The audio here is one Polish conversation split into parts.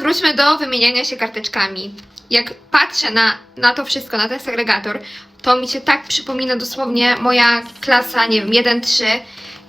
Wróćmy do wymieniania się karteczkami. Jak patrzę na, na to wszystko, na ten segregator, to mi się tak przypomina dosłownie moja klasa, nie wiem, 1-3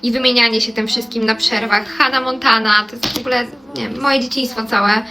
i wymienianie się tym wszystkim na przerwach. Hannah Montana, to jest w ogóle, nie moje dzieciństwo całe.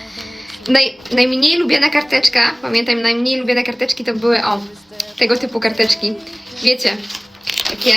Naj, najmniej lubiana karteczka, pamiętam, najmniej lubiane karteczki to były, o, tego typu karteczki. Wiecie, takie,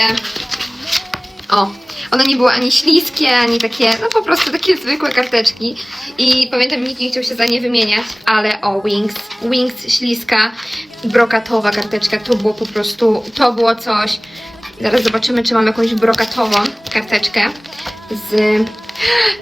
o, one nie były ani śliskie, ani takie, no po prostu takie zwykłe karteczki. I pamiętam, nikt nie chciał się za nie wymieniać, ale o, Wings, Wings śliska, brokatowa karteczka, to było po prostu, to było coś. Zaraz zobaczymy, czy mam jakąś brokatową karteczkę z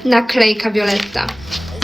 naklejka Violetta.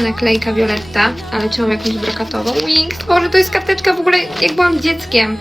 Naklejka Violetta, ale czy mam jakąś brokatową? Wings, Boże, to jest karteczka w ogóle jak byłam dzieckiem.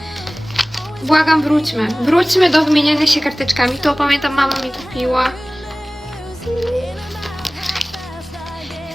Błagam, wróćmy. Wróćmy do wymieniania się karteczkami. To pamiętam, mama mi kupiła.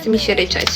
Chce mi się ryczeć.